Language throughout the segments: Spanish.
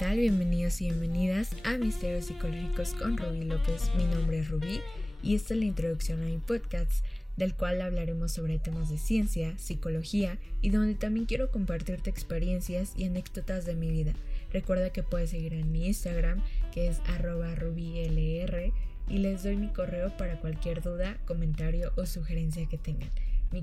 bienvenidos y bienvenidas a Misterios Psicológicos con Rubí López. Mi nombre es Rubí y esta es la introducción a mi podcast, del cual hablaremos sobre temas de ciencia, psicología y donde también quiero compartirte experiencias y anécdotas de mi vida. Recuerda que puedes seguir en mi Instagram, que es arroba rubylr, y les doy mi correo para cualquier duda, comentario o sugerencia que tengan. Mi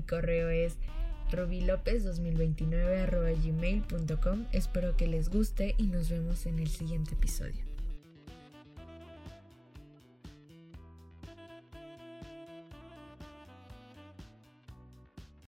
correo es rubilopez2029 gmail.com. Espero que les guste y nos vemos en el siguiente episodio.